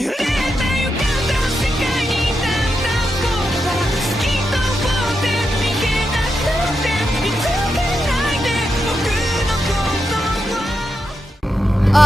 อ่า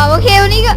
โอเควันนี้ก็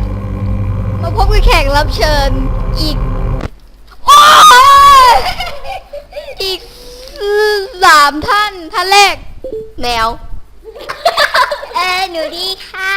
มาพบกับแขกรับเชิญอีกโอ้ยอีกสามท่านท่านแรกแมวเออหนูดีค่ะ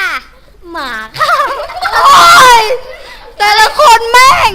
หมาค่ะ โอ้ยแต่ละคนแม่ง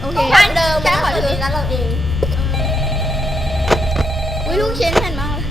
โอเค บ้านเดิม แค่ขอ ตัว ถือ นี้แล้วเราเอง อุ้ยลูกชิ้นเห็นมากเลย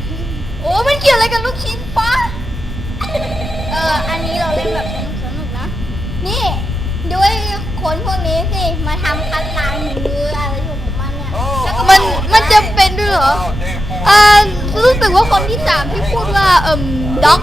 โอ้มันเกี่ยวอะไรกับลูกชิ้นป้าเอออันนี้เราเล่นแบบสนุกสนุกๆนะ นี่ด้วยคนพวกนี้สิ มาทำคันลายมืออะไรอยู่ของมันเนี่ยแล้วก็มันมันจะเป็นด้วยเหรอเออรู้สึกว่าคนที่สามที่พูดว่าเอ่มด็อก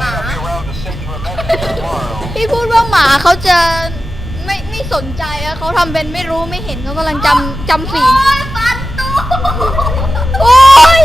ที่พูดว่าหมาเขาจะไม่ไม่ สนใจอะเขาทำเป็นไม่รู้ไม่เห็นเขากำลังจำจำฝีฟันตู้โอ้ย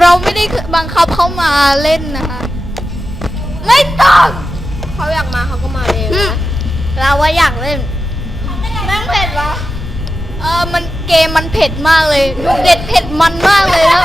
เราไม่ได้บังคับเขามาเล่นนะคะ ไม่ต้องเขาอยากมาเขาก็มาเองอืมนะเราว่าอยากเล่นแม่งเผ็ดวะเออมันเกมมันเผ็ดมากเลยลูกเด็ดเผ็ดมันมากเลยนะ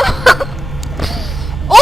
โอ้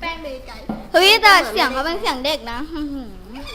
แป้งเลยไก่เฮ้ยแต่เสียงเขาเป็นเสียงเด็กนะอื้อหือ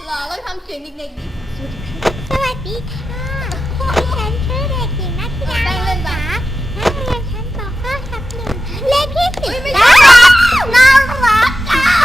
หรอเราทำเสียงเด็กๆดิสวัสดีค่ะดิฉันชื่อเด็กหญิงนัทยาแป้งเล่นแบบนักเรียนชั้นป .5 ทับหนึ่งเลขที่สิบไม่เก้าใช่น่ารักอะ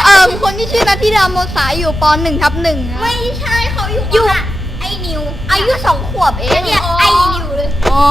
เอ่อคนที่ชื่อนาทิดาโมสาอยู่ปหนึ่งทับหนึ่งนะไม่ใช่เขาอยู่อยู่ปไอ้นิวอายุสองขวบเองเนี่ยอ๋อไอ้นิวเลยอ๋อ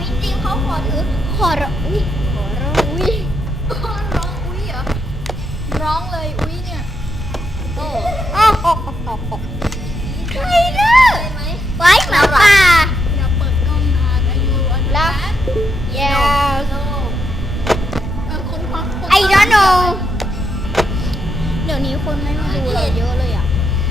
จริงๆเขาขอถือขอร้องอุ้ย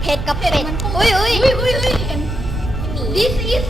เผ็ดกับเป็ดมันก็อุ้ยอุ้ยอุ้ยอุ้ยอุ้ยเห็นหมี this is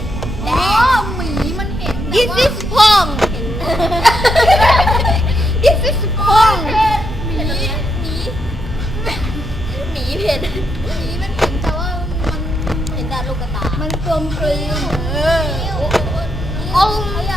แดอ๋องหมีมันเห็นแต่ this ว่า is พอง this is พอง หมีหมีหมีเผ็ดหมีมันเห็นแต่ว่ามันเห็นแต่ลูกกระตามันกลมกลืนเออโอ้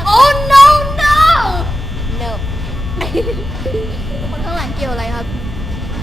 โอ้ no no no คนข้างหลังเกี่ยวอะไรครับ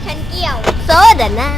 ฉันเกี่ยวโซดาน่า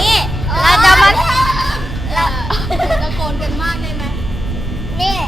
นี่เราจะมาเราตะโกนกันมากได้ไหมนี่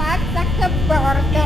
มาร์คซักเกอร์เบิร์กเจอ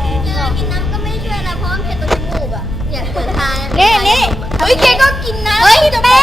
กินน้ำก็ไม่ช่วยนะเพราะมันเผ็ดตรงจมูกอะอยากเปิดทานนี่นี่เฮ้ยเคก็กินนะเฮ้ยเป็ดเป็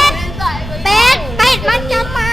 เป็ดดเป็ดมันจะมา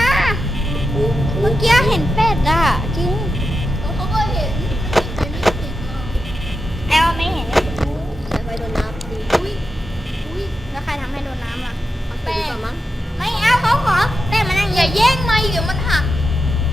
เมื่อกี้เห็นเป็ดอะจริงเขาก็เห็นไม่มีใครไม่เห็นหรอกไอ้ว่าไม่เห็นใส่ไฟโดนน้ำดีอุ้ยอุ้ยแล้วใครทำให้โดนน้ำล่ะ แป้งมั้งไม่เอาเขาขอแป้งมานั่งอย่าแย่งไม้เดี๋ยวมันหัก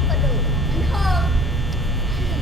กระดูกมันเถอะ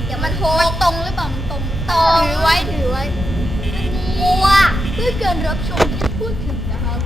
เดี๋ยวมันโคมันตรงหรือเปล่ามันตรงตรงถือไว้ถือไว้มัวเพื่อการรับชมที่พูดถึงนะครับ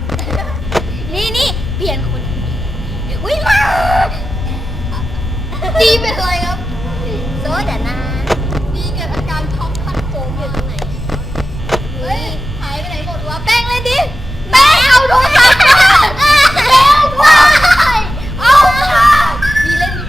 นี่นี่เปลี่ยนคนอุ้ยมาดีเป็นไรครับโซดานาดีเกิดอาการช็อกขั้นโค้งอยู่ตรงไหนเฮ้ยหายไปไหนหมดวะแป้งเลยดิแป้งเอาโทรศัพท์มา เร็วไป เอาดีเล่นดิ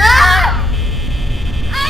มาไอ้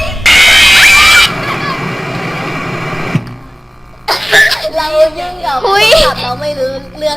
เรายุ่งกับ อุ๊ย เราไม่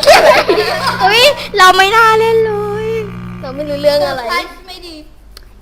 รู้เรื่องอะไรอุ้ยเราไม่น่าเล่นเลย เราไม่รู้เรื่องอะไร ไม่ดี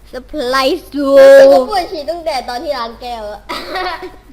เซอร์ไพรส์ดูก็ปวดฉี่ตั้งแต่ตอนที่ร้านแก้วอะ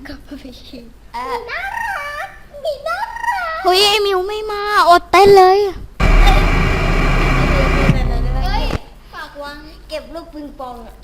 ก็ไปชิมน่ารักมีน่ารักเฮ้ยไอมิวไม่มาอดเต้นเลยเปิงปองอะ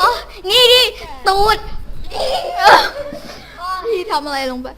อ๋อนี่ดิตูดพี่ทำอะไรลงไป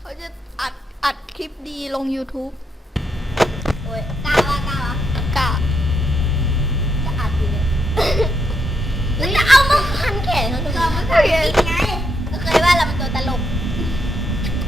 เขาจะอัดอัดค ลิปดีลง YouTube โอ้ยกล้าวะกล้าวะกะจะอัดอยู่เนี่ยแล้วจะเอามาพันแขนเขาทำไมโอเคไงก็เคยว่าเราเป็นตัวตลก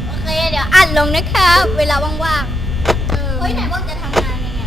โอเค เดี๋ยวอัดลงนะคะเวลาว่างๆเออเฮ้ยไหนบอกจะทำงานยังไง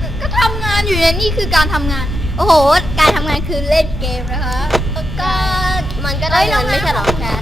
ก็ก็ทำงานอยู่เนี่ยนี่คือการทำงาน โอ้โห การทำงานคือเล่นเกมนะคะแล้วก็ มันก็ได้เงินไม่ใช่หรอแคท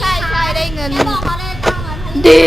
ใช่ใช่ได้เงิน แค่บอกเขาได้ตั้งมาพัน ดี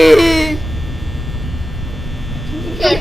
เจ็ด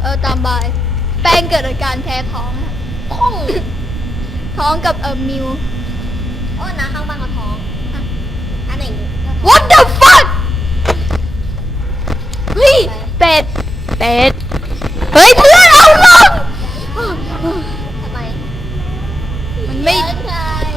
เออตามบาย แป้งเกิดอาการ แพ้ท้องค่ะพ่องท้องกับเออมิว โอ้น้าข้างบ้านเขาท้องอันไหน What the fuck เฮ้ยเป็ดเป็ดเฮ้ยเพื่อนเอาลงทำไมมันไม่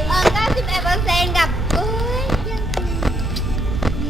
เออเก้าสิบเอ็ดเปอร์เซ็นต์กับเอ้ย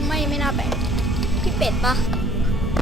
ไม่ไม่น่าแปลกพี่เป็ดปะ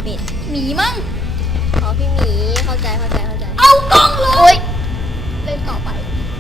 เป็ดหมีมั้งอ๋อพี่หมีเข้าใจเข้าใจ เข้าใจ เอากล้องเลย เล่นต่อไป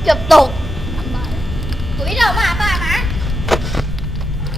เกือบตก ทำบาย อุ้ยเดี๋ยวมาป่ะนะ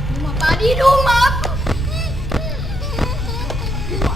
ดูหมาปลาดีดูหมา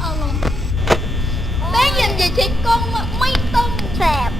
เอาลงแม่งอย่าอย่าเช็คกล้องมาไม่ต้อง แสบ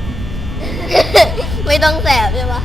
ไม่ต้องแสบใช่ปะ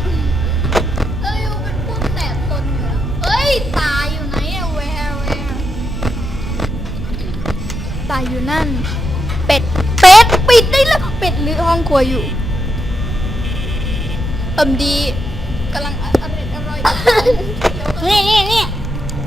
เอ้ยเป็นพวกแสบตนอยู่แล้วเอ้ย ตาอยู่ไหนอะแวร์แวร์ตาอยู่นั่น เป็ด เป็ดปิดได้แล้ว เป็ดหรือห้องครัวอยู่เอิมดีกำลังอร่อยอร่อยนี่นี่นี่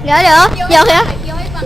เดี๋ยวเดี๋ยวเดี๋ยวเดี๋เดี๋ยยววเดี๋ยวให้ฟัง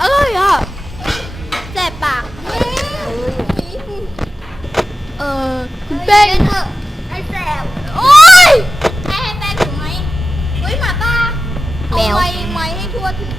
อร่อยอะแสบปากเออคุณแป้งไอ้แสบโอ้ยให้ให้แป้งถูกไหมเฮ้ยหมาป้าเอาแมวไม้ไม้ให้ทั่วถึง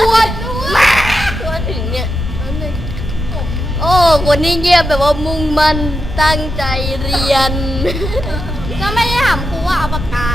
วด้วยตัวถึงเนี่ย โอ้คนที่เงียบแบบว่ามุ่งมั่นตั้งใจเรียน ก็ไม่ได้ถามครูว่าเอาปากกา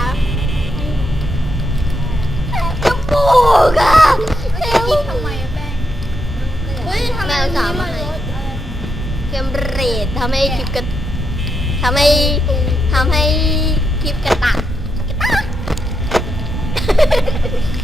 จมูกอะเซลล์ทำไมแป้งเฮ้ยทำไมแมวสามอะไรเกมเรททำให้คลิปกระทำให้ทำให้คลิปกระตักก็จริง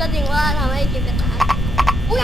ก็จริงว่าทำให้คลิปกระตักอุ้ย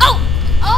โอ้โอ้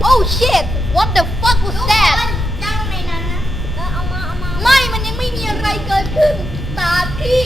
โอ้ shit what the fuck was that จ้างในนั้นนะเออเอามาเอามาไม่มันยังไม่มีอะไรเกิดขึ้นตามที่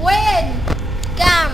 เวนกล้าม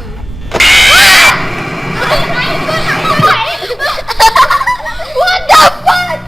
What the fuck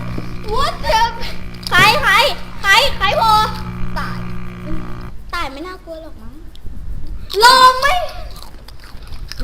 ลองไหม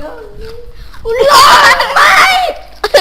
ลองไหม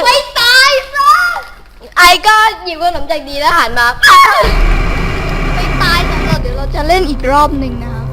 ไม่ตายซะไอ้ก็หยิบขนมจากดีแล้วหันมาไม่ตายสำหรับเดี๋ยวเราจะเล่นอีกรอบหนึ่งนะครับ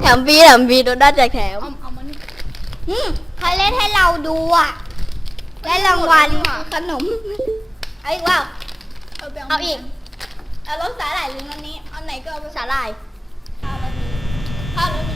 แถมฟรีแถมฟรีโดนได้แจกแถมเอาเอามันอืมใครเล่นให้เราดูอะได้รางวัลขนมเอาอีกว่าเอาไปเอาอีกเอารสสาหร่ายหรืออันนี้ เอาไหนก็เอาไปสาหร่ายเอารสนี้เอารสนี้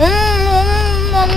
อืมอืม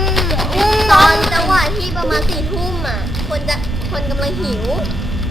อืมตอนจังหวะที่ประมาณสี่ทุ่มอะ คนจะคนกำลังหิว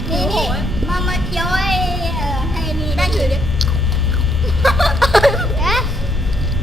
นี่นี่มามาเคี้ยวไอ้เอ่อให้นี่ได้ถือดิ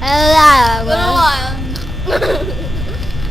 เออล่ะอร่อย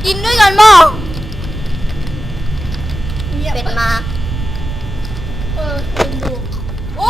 กินด้วยกันบ้างเป็ดมา เออคุณดูโอ้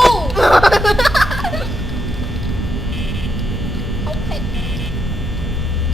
เขาเผ็ด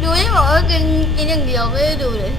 ดูที่บอ กินกินอย่างเดียวไม่ได้ดูเลย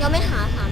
ยังไม่หาสา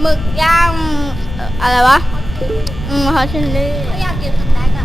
หมึกย่างอะไรวะ อืมฮอชิลลี่ อยากกินสแต็กอะ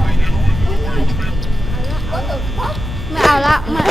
ไม่เอาละไม่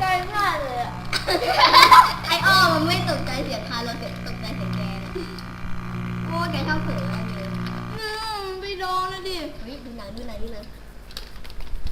ไกลมาเลยอะไออ้อมันไม่ตกใจเสียงคาเราตกใจเสียแกโอ้แกชอบเผยอะไรเลยอืมไปโดนนะดิวิ่ยดูหนังดูหนังดูหนัง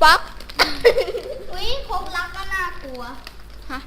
ป๊อกวิ่ยพบรักก็น่ากลัว ฮะ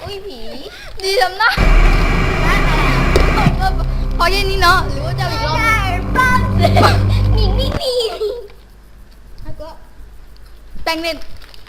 อุ้ยผีดีจำหนะาพอเย็นนี้เนาะหรือว่าจะอีกรอบหนึ่งป้าหนีไม่มีแล้วก็แตงเล่น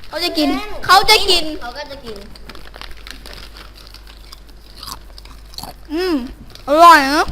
เขาจะกิน เขาจะกิน เขาก็จะกิน อืมอร่อยเนะ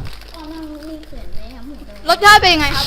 รสชาติเป็นยังไงครับ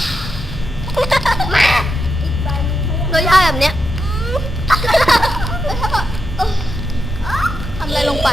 รสชาติแบบเนี้ยำอะไรลงไป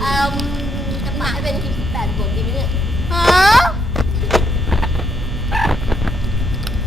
เอ่อจำหน่ายเป็นทีม18บวกดีไหมเนี่ยฮะ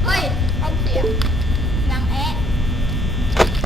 เฮ้ยต้องเสียงนางแอะ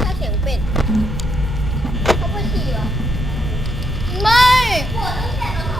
ถ้าเสียงเป็ดเขาไปฉี่เหรอไม่แล้วท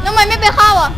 ำทำไมไม่ไปเข้าอะ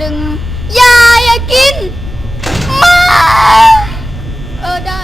ดึงยาอย่ากินมาเออได้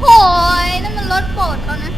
คอยนั่นมันรถโปรดเขานะ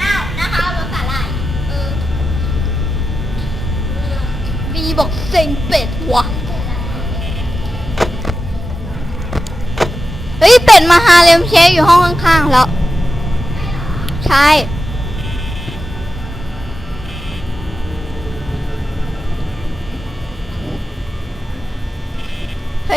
อ้าวนะคะรถสาหร่ายเออบีบอกเซ็งเป็ดว่ะเฮ้ยเป็ดมาหาเลมเชฟอยู่ห้องข้างๆแล้ว ใช่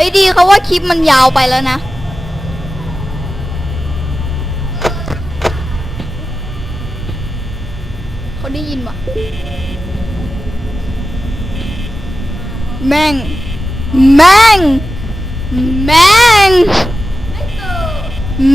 ฮ้ยดีเขาว่าคลิปมันยาวไปแล้วนะ เขาได้ยินวะแม่ง แม่ง แม่ง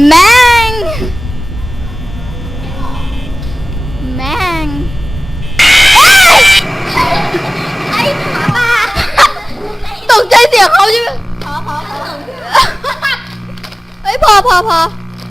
แม่ง แม่งไอ้หมาตกใจเสียเขาใช่ไหม พอพ